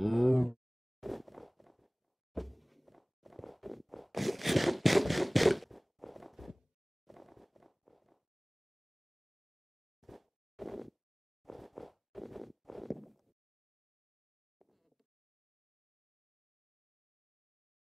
Mm.